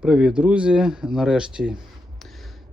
Привіт, друзі! Нарешті,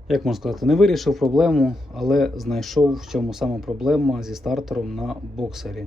як можна сказати, не вирішив проблему, але знайшов, в чому саме проблема зі стартером на боксері.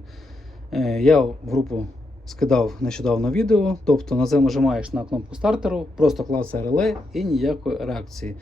Е, Я в групу скидав нещодавно відео, тобто нажимаєш на кнопку стартеру, просто клацає реле і ніякої реакції.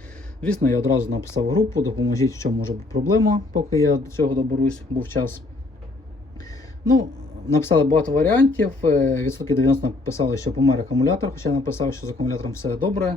Звісно, я одразу написав групу, допоможіть, в чому може бути проблема, поки я до цього доберусь, був час. Ну, написали багато варіантів. е, Відсотки 90 написали, що помер акумулятор, хоча я написав, що з акумулятором все добре.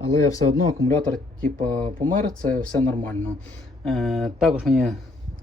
Але все одно акумулятор типа, помер, це все нормально. Е, Також мені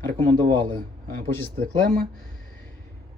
рекомендували е, почистити клеми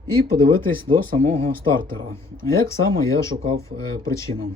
і подивитись до самого стартера. Як саме я шукав причину?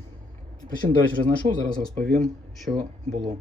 Причину, до речі, знайшов, зараз розповім, що було.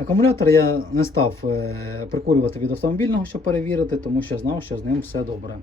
Акумулятор я не став е, прикурювати від автомобільного, щоб перевірити, тому що знав, що з ним все добре.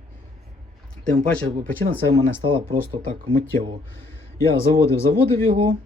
Тим паче, причина це в мене стала просто так миттєво. Я заводив, заводив його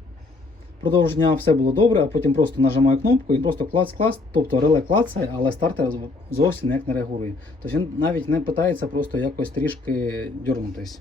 впродовж дня, все було добре, а потім просто нажимаю кнопку і просто клац-клац, тобто реле клацає, але стартер зовсім ніяк не реагує. Тобто він навіть не питається просто якось трішки дернутись.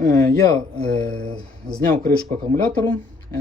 Е, Я е, зняв кришку акумулятору,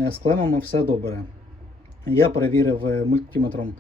з клемами все добре. Я перевірив е, мультиметром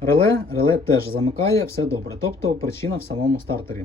реле, реле теж замикає, все добре. Тобто причина в самому стартері.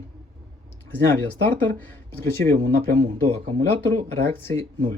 Зняв я стартер, підключив йому напряму до акумулятору, реакції 0.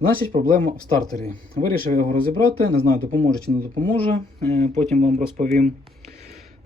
Значить, проблема в стартері. Вирішив його розібрати, не знаю, допоможе чи не допоможе, е, потім вам розповім.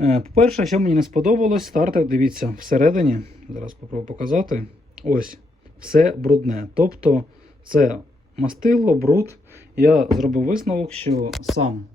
Е, По-перше, що мені не сподобалось, стартер, дивіться, всередині, зараз спробую показати. Ось, все брудне. Тобто це мастило, бруд. Я зробив висновок, що сам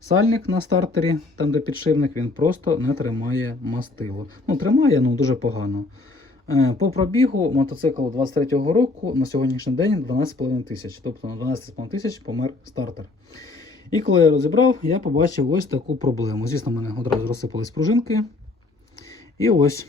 сальник на стартері, там де підшипник, він просто не тримає мастило. Ну, тримає, ну дуже погано. Е, По пробігу мотоцикл 23-го року на сьогоднішній день 12,5 тисяч. Тобто на 12,5 тисяч помер стартер. І коли я розібрав, я побачив ось таку проблему. Звісно, в мене одразу розсипались пружинки. І ось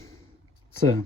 це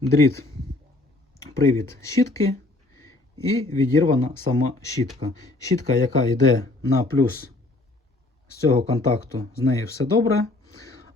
дріт, привід щітки і відірвана сама щітка. Щітка, яка йде на плюс з цього контакту, з нею все добре.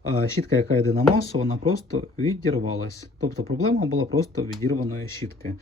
А щітка, яка йде на масу, вона просто відірвалась. Тобто проблема була просто відірваної щітки.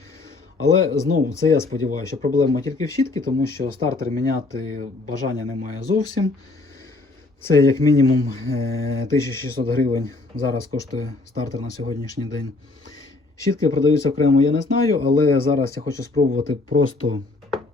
Але знову це я сподіваюся, що проблема тільки в щітки, тому що стартер міняти бажання немає зовсім. Це як мінімум е, 1600 гривень. Зараз коштує стартер на сьогоднішній день. Щітки продаються окремо, я не знаю, але зараз я хочу спробувати просто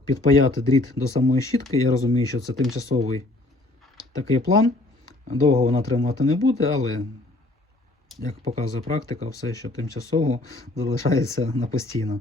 підпаяти дріт до самої щітки. Я розумію, що це тимчасовий такий план. Довго вона тримати не буде, але, як показує практика, все, що тимчасово залишається на постійно.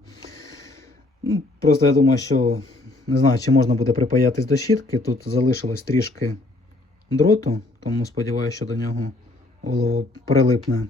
Ну, Просто я думаю, що не знаю, чи можна буде припаятись до щітки. Тут залишилось трішки дроту, тому сподіваюся, що до нього олово прилипне.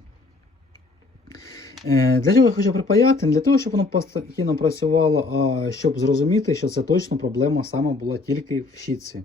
Е, Для чого я хочу припаяти? Не для того, щоб воно постійно працювало, а щоб зрозуміти, що це точно проблема саме була тільки в щітці.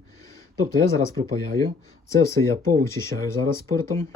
Тобто я зараз припаяю, це все я повичищаю зараз спиртом.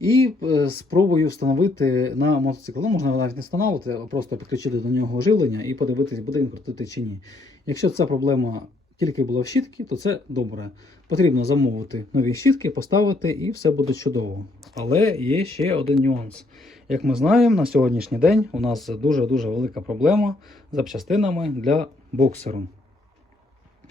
І е, спробую встановити на мотоцикл. Ну, можна навіть не встановити, а просто підключити до нього живлення і подивитись, буде він крутити чи ні. Якщо ця проблема тільки було в щітки, то це добре. Потрібно замовити нові щітки, поставити і все буде чудово. Але є ще один нюанс. Як ми знаємо, на сьогоднішній день у нас дуже-дуже велика проблема з запчастинами для боксеру.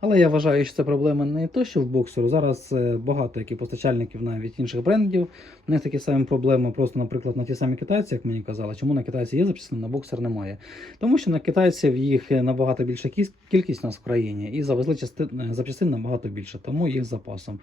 Але я вважаю, що це проблема не то, що в боксеру. Зараз е, багато яких постачальників навіть інших брендів. У них такі самі проблеми, просто, наприклад, на ті самі китайці, як мені казали, чому на китайці є запчастини, на боксер немає. Тому що на китайців їх набагато більша кількість у нас в країні, і завезли е, запчастин набагато більше, тому їх запасом.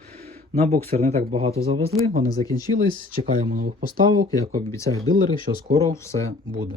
На боксер не так багато завезли, вони закінчились. Чекаємо нових поставок. Як обіцяють дилери, що скоро все буде.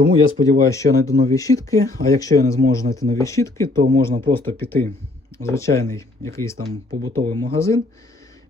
Тому я сподіваюся, що я знайду нові щітки. А якщо я не зможу знайти нові щітки, то можна просто піти в звичайний якийсь там побутовий магазин,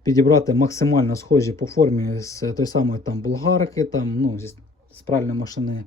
підібрати максимально схожі по формі з той самої там болгарки, там, ну, з пральної машини.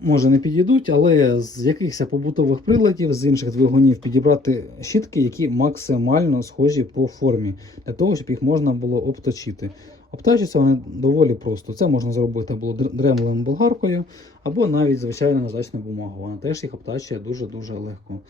Може не підійдуть, але з якихось побутових приладів, з інших двигунів підібрати щітки, які максимально схожі по формі, для того, щоб їх можна було обточити. Обтачуються вони доволі просто. Це можна зробити або дремленою болгаркою, або навіть звичайно наждачною бумагою. Вона теж їх обтачує дуже-дуже легко.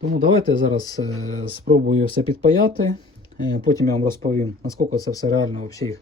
Тому давайте зараз е, спробую все підпаяти. Е, потім я вам розповім, наскільки це все реально взагалі їх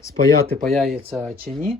спаяти, паяється чи ні.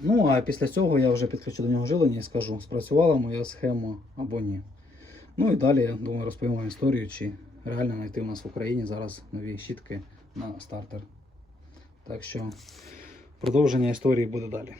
Ну, а після цього я вже підключу до нього жилення і скажу, спрацювала моя схема або ні. Ну і далі, я думаю, розповім вам історію, чи реально знайти у нас в Україні зараз нові щітки на стартер. Так що продовження історії буде далі.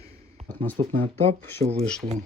Так, наступний етап, що вийшло,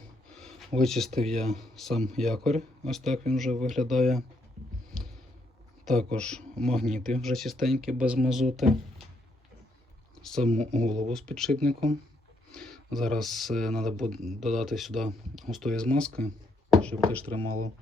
вичистив я сам якорь, ось так він вже виглядає. Також магніти вже чистенькі, без мазути. Саму голову з підшипником. Зараз треба буде додати сюди густої змазки, щоб теж тримало.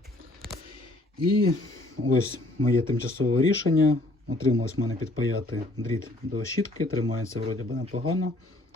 І ось моє тимчасове рішення. Отрималось в мене підпаяти дріт до щітки, тримається вроді би непогано,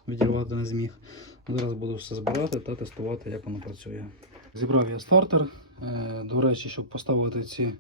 відірвати не зміг. Зараз буду все збирати та тестувати, як воно працює. Зібрав я стартер. Е, До речі, щоб поставити ці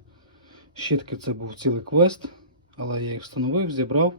щітки, це був цілий квест, але я їх встановив, зібрав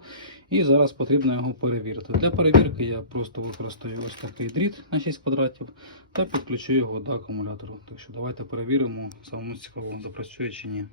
і зараз потрібно його перевірити. Для перевірки я просто використаю ось такий дріт на 6 квадратів та підключу його до акумулятору. Так що давайте перевіримо, самому цікаво, запрацює чи ні.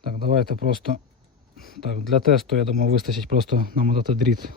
Так, давайте просто так, для тесту, я думаю, вистачить просто намотати дріт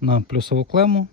на плюсову клему.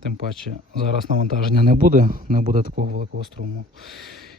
Тим паче зараз навантаження не буде, не буде такого великого струму.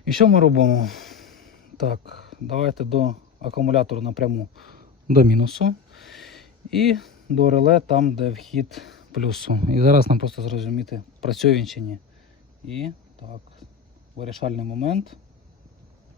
І що ми робимо? Так, давайте до акумулятору напряму до мінусу. І до реле там, де вхід плюсу. І зараз нам просто зрозуміти, працює він чи ні. І так, вирішальний момент.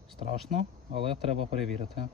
Страшно, але треба перевірити.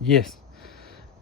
Єсть.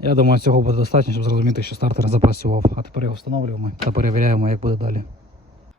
Я думаю, цього буде достатньо, щоб зрозуміти, що стартер запрацював. А тепер його встановлюємо та перевіряємо, як буде далі.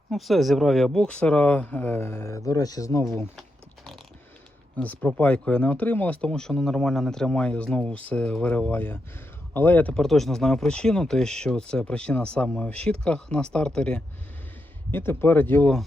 Ну все, зібрав я боксера. Е, до речі, знову з пропайкою не отрималось, тому що воно нормально не тримає, знову все вириває. Але я тепер точно знаю причину, те, що це причина саме в щітках на стартері. І тепер діло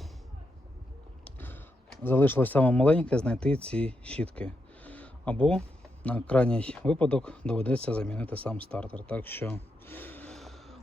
залишилось саме маленьке знайти ці щітки. Або на крайній випадок доведеться замінити сам стартер. Так що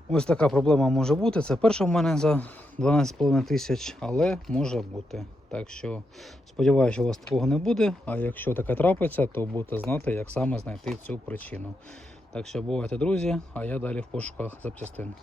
ось така проблема може бути. Це перша в мене за 12,5 тисяч, але може бути. Так що сподіваюся, що у вас такого не буде. А якщо таке трапиться, то будете знати, як саме знайти цю причину. Так що бувайте, друзі, а я далі в пошуках запчастин.